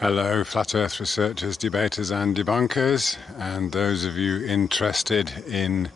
Hello, flat earth researchers, debaters, and debunkers, and those of you interested in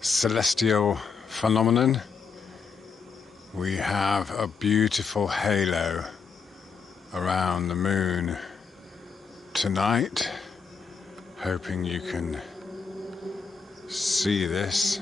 celestial phenomenon. We have a beautiful halo around the moon tonight. Hoping you can see this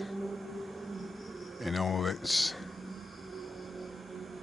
in all its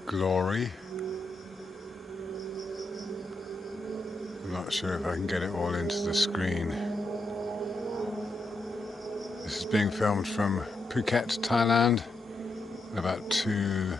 glory. Not sure if I can get it all into the screen. This is being filmed from Phuket, Thailand, at about 2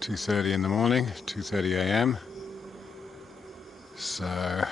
2:30 in the morning, 2:30 a.m. So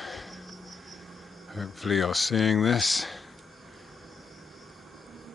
hopefully you're seeing this.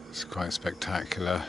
It's quite spectacular.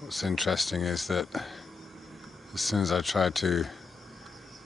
What's interesting is that as soon as I try to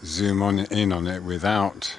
zoom on in on it without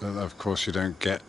of course you don't get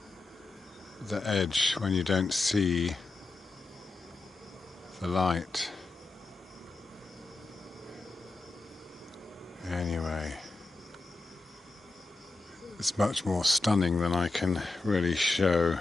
the edge when you don't see the light. Anyway it's much more stunning than I can really show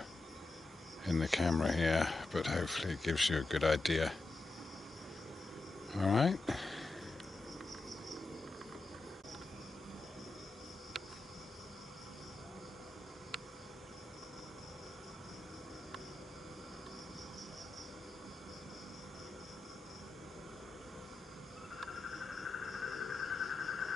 in the camera here but hopefully it gives you a good idea. Alright